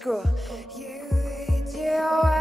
Sko, ég veit ég